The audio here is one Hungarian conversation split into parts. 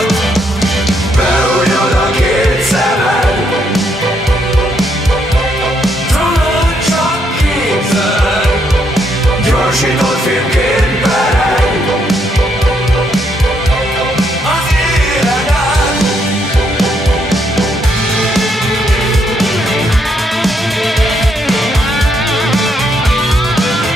out.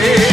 day.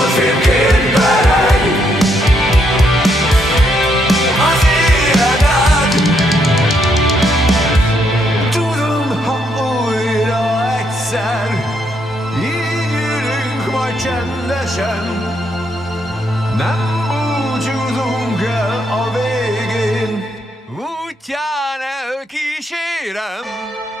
Nem búcsúzunk el a végén, útján elkísérem.